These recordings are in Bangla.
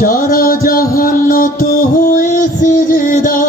সারা জাহান নত হয়ে সিজদা,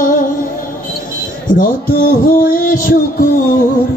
রত হয়ে শুকুর,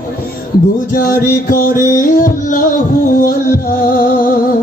গুজারি করে আল্লাহু আল্লাহ।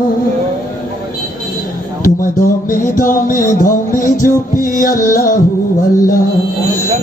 তোমায় দমে দমে দমে জপি আল্লাহু আল্লাহ।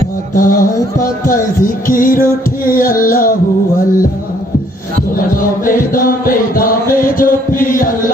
পাতায় পাতায় জিকির ওঠে আল্লাহু আল্লাহ। তোমায় দমে দমে দমে জপি আল্লাহ।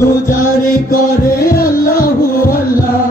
গুজারি করে আল্লাহু আল্লাহ।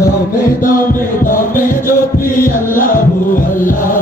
দমে দমে দমে জপি আল্লাহু আল্লাহ।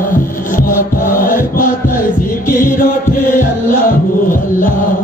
পাতায় পাতায় জিকির ওঠে আল্লাহু আল্লাহ।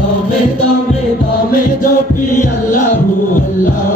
দমে দমে দমে জপি আল্লাহু আল্লাহ।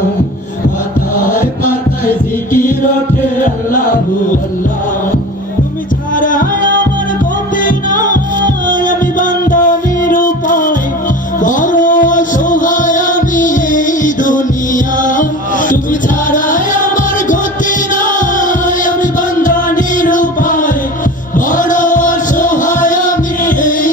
পাতায় পাতায় জিকির ওঠে আল্লাহু আল্লাহ।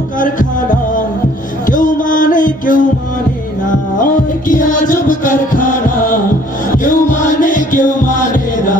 কারখানা। কেউ মানে কেউ মানে না। কি আজব কারখানা। কেউ মানে কেউ মানে না।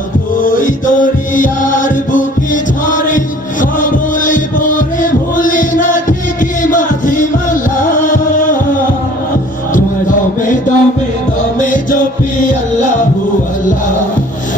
অতই দরিয়ার বুকে ঝরে, কবলে পরে ভুলি না ঠিকই মাঝি মালা। দমে দমে দমে জপি আল্লাহু আল্লাহ।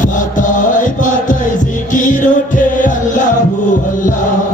পাতায় পাতায় জিকির ওঠে আল্লাহু আল্লাহ।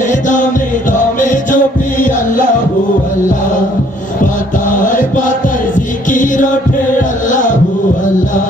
দমে দমে দমে জপি আল্লাহু আল্লাহ। পাতায় পাতায় জিকির ওঠে আল্লাহু আল্লাহ।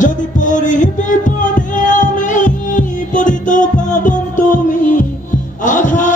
যদি পড়ি বিপদে আমি পড়ি তো পাবন তুমি আধারে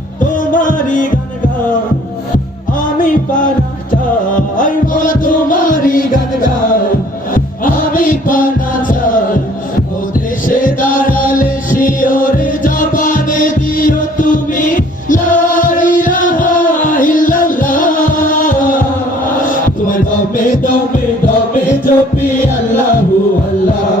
দমে দমে দমে জপি আল্লাহু আল্লাহ।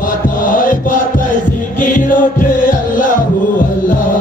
পাতায় পাতায় জিকির ওঠে আল্লাহু আল্লাহ।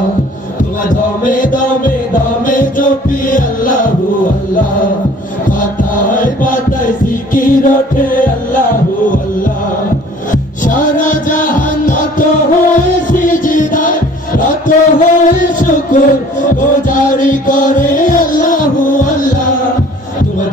তোমার দমে দমে দমে জপি আল্লাহু আল্লাহ। পাতায় পাতায় জিকির ওঠে আল্লাহু আল্লাহ। সারা জাহান নত হয়ে সিজদায়, রত হয়ে শুকুর গোজারি করে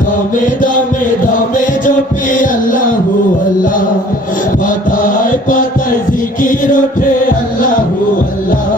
দমে দমে দমে জপি আল্লাহু আল্লাহ। পাতায় পাতায় জিকির ওঠে আল্লাহু আল্লাহ।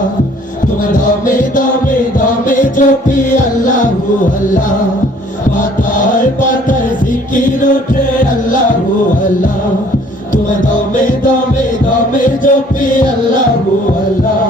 তোমার দমে দমে দমে জপি আল্লাহু আল্লাহ। পাতায় পাতায় জিকির ওঠে আল্লাহু আল্লাহ। তোমার দমে দমে দমে জপি আল্লাহু আল্লাহ।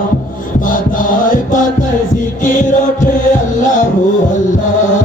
পাতায় পাতায় জিকির ওঠে আল্লাহু আল্লাহ।